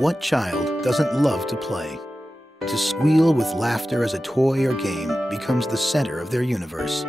What child doesn't love to play? To squeal with laughter as a toy or game becomes the center of their universe.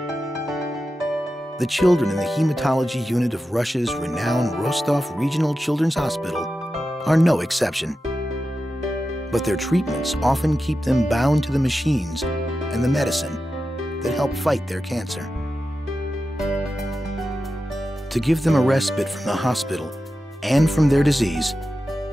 The children in the hematology unit of Russia's renowned Rostov Regional Children's Hospital are no exception. But their treatments often keep them bound to the machines and the medicine that help fight their cancer. To give them a respite from the hospital and from their disease,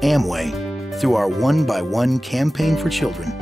Amway, through our One by One campaign for children,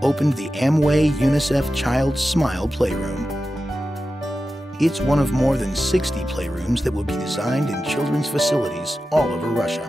opened the Amway UNICEF Child Smile Playroom. It's one of more than 60 playrooms that will be designed in children's facilities all over Russia.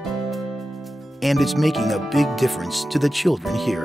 And it's making a big difference to the children here.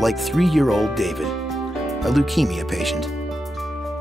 Like three-year-old David, a leukemia patient.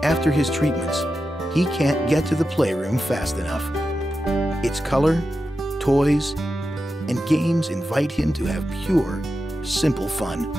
After his treatments, he can't get to the playroom fast enough. Its color, toys, and games invite him to have pure, simple fun.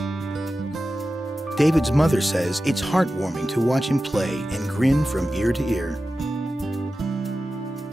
David's mother says it's heartwarming to watch him play and grin from ear to ear.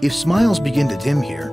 If smiles begin to dim here,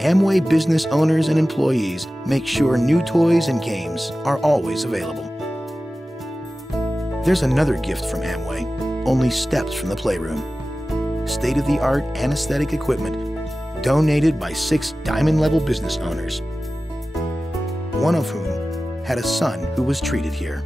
Amway business owners and employees make sure new toys and games are always available. There's another gift from Amway, only steps from the playroom. State-of-the-art anesthetic equipment donated by six diamond-level business owners, one of whom had a son who was treated here.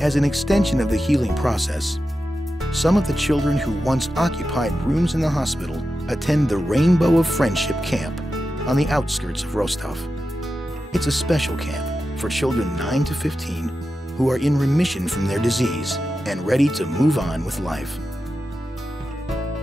As an extension of the healing process, some of the children who once occupied rooms in the hospital attend the Rainbow of Friendship Camp on the outskirts of Rostov. It's a special camp for children 9 to 15 who are in remission from their disease and ready to move on with life.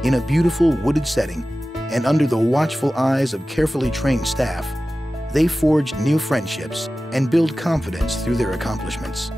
In a beautiful wooded setting and under the watchful eyes of carefully trained staff, they forge new friendships and build confidence through their accomplishments.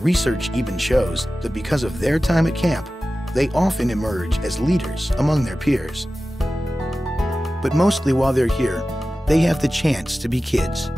Research even shows that because of their time at camp, they often emerge as leaders among their peers. But mostly while they're here, they have the chance to be kids.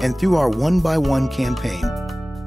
And through our One by One campaign,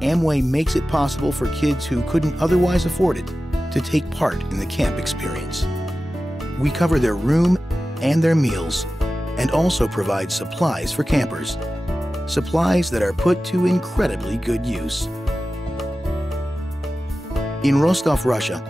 Amway makes it possible for kids who couldn't otherwise afford it to take part in the camp experience. We cover their room and their meals, and also provide supplies for campers. Supplies that are put to incredibly good use. In Rostov, Russia,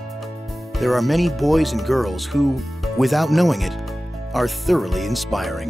there are many boys and girls who, without knowing it, are thoroughly inspiring.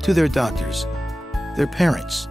To their doctors, their parents,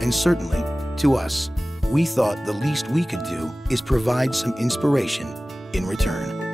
and certainly to us, we thought the least we could do is provide some inspiration in return.